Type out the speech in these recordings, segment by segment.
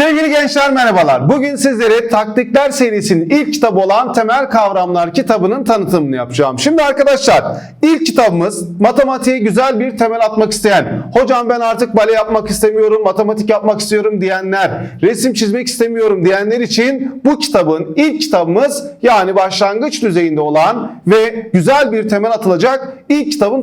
Sevgili gençler merhabalar. Bugün sizlere Taktikler serisinin ilk kitabı olan Temel Kavramlar kitabının tanıtımını yapacağım. Şimdi arkadaşlar ilk kitabımız matematiğe güzel bir temel atmak isteyen, hocam ben artık bale yapmak istemiyorum, matematik yapmak istiyorum diyenler, resim çizmek istemiyorum diyenler için bu kitabın ilk kitabımız yani başlangıç düzeyinde olan ve güzel bir temel atılacak ilk kitabın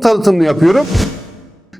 tanıtımını yapıyorum.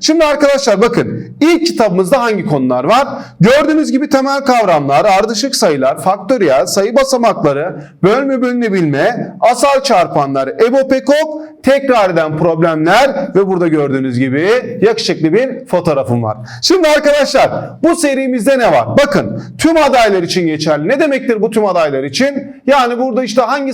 Şimdi arkadaşlar bakın ilk kitabımızda hangi konular var? Gördüğünüz gibi temel kavramlar, ardışık sayılar, faktöriyel, sayı basamakları, bölme bölünebilme, asal çarpanlar, ebopekok, tekrar eden problemler ve burada gördüğünüz gibi yakışıklı bir fotoğrafım var. Şimdi arkadaşlar bu serimizde ne var? Bakın tüm adaylar için geçerli. Ne demektir bu tüm adaylar için? Yani burada işte hangi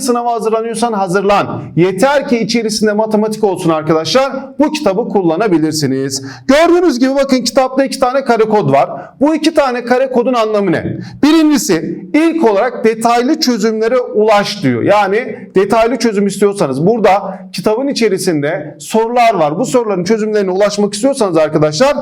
sınava hazırlanıyorsan hazırlan. Yeter ki içerisinde matematik olsun arkadaşlar. Bu kitabı kullanabilirsiniz. Gördüğünüz gibi bakın kitapta iki tane kare kod var. Bu iki tane kare kodun anlamı ne? Birincisi ilk olarak detaylı çözümlere ulaş diyor. Yani detaylı çözüm istiyorsanız burada kitabın içerisinde sorular var. Bu soruların çözümlerine ulaşmak istiyorsanız arkadaşlar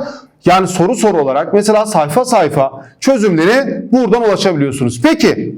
yani soru soru olarak mesela sayfa sayfa çözümlere buradan ulaşabiliyorsunuz. Peki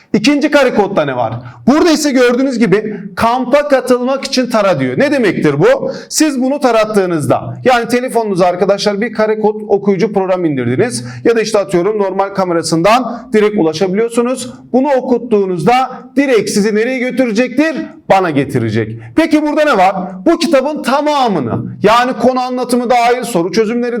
İkinci kare kodda ne var? Burada ise gördüğünüz gibi kampa katılmak için tara diyor. Ne demektir bu? Siz bunu tarattığınızda yani telefonunuza arkadaşlar bir kare kod okuyucu program indirdiniz ya da işte atıyorum normal kamerasından direkt ulaşabiliyorsunuz. Bunu okuttuğunuzda direkt sizi nereye götürecektir? Bana getirecek. Peki burada ne var? Bu kitabın tamamını yani konu anlatımı dahil, soru çözümleri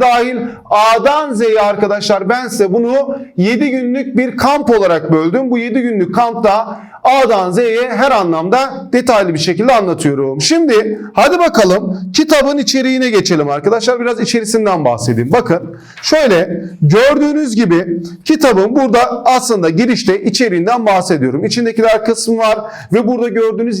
dahil A'dan Z'ye arkadaşlar ben size bunu 7 günlük bir kamp olarak böldüm. Bu 7 günlük kampta A'dan Z'ye her anlamda detaylı bir şekilde anlatıyorum. Şimdi hadi bakalım kitabın içeriğine geçelim arkadaşlar. Biraz içerisinden bahsedeyim. Bakın şöyle gördüğünüz gibi kitabın burada aslında girişte içeriğinden bahsediyorum. İçindekiler kısmı var ve burada gördüğünüz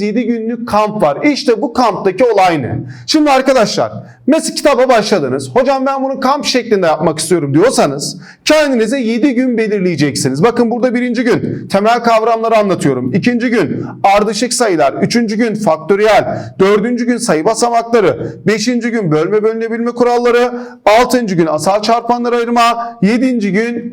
7 günlük kamp var. İşte bu kamptaki olay ne? Şimdi arkadaşlar mesela kitaba başladınız. Hocam ben bunu kamp şeklinde yapmak istiyorum diyorsanız kendinize 7 gün belirleyeceksiniz. Bakın burada birinci gün temel kavramları anlatıyorum. İkinci gün ardışık sayılar. Üçüncü gün faktöriyel. Dördüncü gün sayı basamakları. Beşinci gün bölme bölünebilme kuralları. Altıncı gün asal çarpanları ayırma. Yedinci gün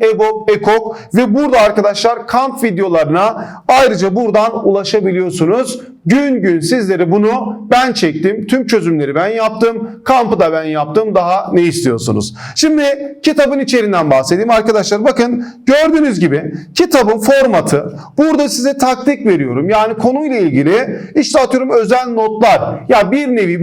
EBOB, EKOK ve burada arkadaşlar kamp videolarına ayrıca buradan ulaşabiliyorsunuz. Gün gün sizlere bunu ben çektim. Tüm çözümleri ben yaptım. Kampı da ben yaptım. Daha ne istiyorsunuz? Şimdi kitabın içeriğinden bahsedeyim. Arkadaşlar bakın gördüğünüz gibi kitabın formatı. Burada size taktik veriyorum. Yani konuyla ilgili işte atıyorum özel notlar. Ya bir nevi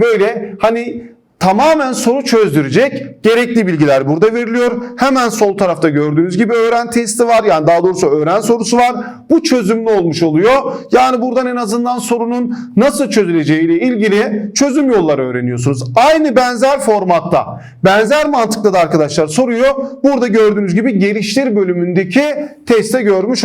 böyle hani tamamen soru çözdürecek gerekli bilgiler burada veriliyor. Hemen sol tarafta gördüğünüz gibi öğren testi var. Yani daha doğrusu öğren sorusu var. Bu çözümlü olmuş oluyor. Yani buradan en azından sorunun nasıl çözüleceği ile ilgili çözüm yolları öğreniyorsunuz. Aynı benzer formatta, benzer mantıkla da arkadaşlar soruyu burada gördüğünüz gibi geliştir bölümündeki teste görmüş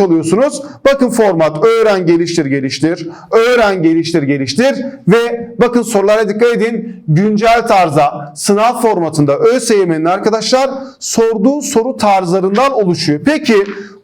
oluyorsunuz. Bakın format öğren geliştir geliştir, öğren geliştir geliştir ve bakın sorulara dikkat edin. Güncel tarz tarzda sınav formatında ÖSYM'nin arkadaşlar sorduğu soru tarzlarından oluşuyor. Peki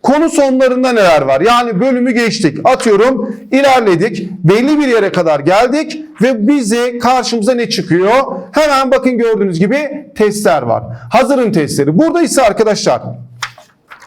konu sonlarında neler var? Yani bölümü geçtik. Atıyorum ilerledik. Belli bir yere kadar geldik ve bize karşımıza ne çıkıyor? Hemen bakın gördüğünüz gibi testler var. Hazırın testleri. Burada ise arkadaşlar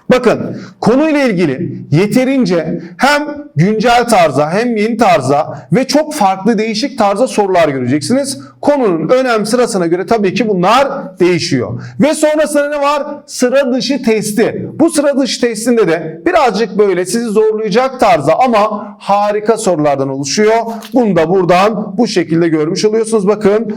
Bakın konuyla ilgili yeterince hem güncel tarza hem yeni tarza ve çok farklı değişik tarza sorular göreceksiniz. Konunun önem sırasına göre tabii ki bunlar değişiyor. Ve sonrasında ne var? Sıra dışı testi. Bu sıra dışı testinde de birazcık böyle sizi zorlayacak tarzda ama harika sorulardan oluşuyor. Bunu da buradan bu şekilde görmüş oluyorsunuz. Bakın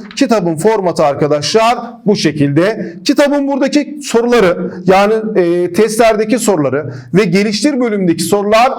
kitabın formatı arkadaşlar bu şekilde. Kitabın buradaki soruları yani e, testlerde sorulardaki soruları ve geliştir bölümündeki sorular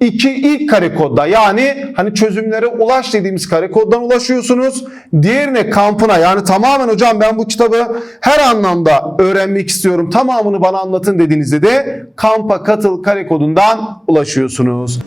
iki ilk kare kodda yani hani çözümlere ulaş dediğimiz kare koddan ulaşıyorsunuz. Diğerine kampına yani tamamen hocam ben bu kitabı her anlamda öğrenmek istiyorum tamamını bana anlatın dediğinizde de kampa katıl kare kodundan ulaşıyorsunuz.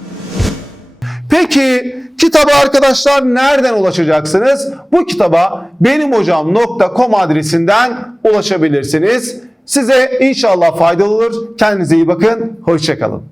Peki kitaba arkadaşlar nereden ulaşacaksınız? Bu kitaba benimhocam.com adresinden ulaşabilirsiniz. Size inşallah faydalı olur. Kendinize iyi bakın. Hoşçakalın.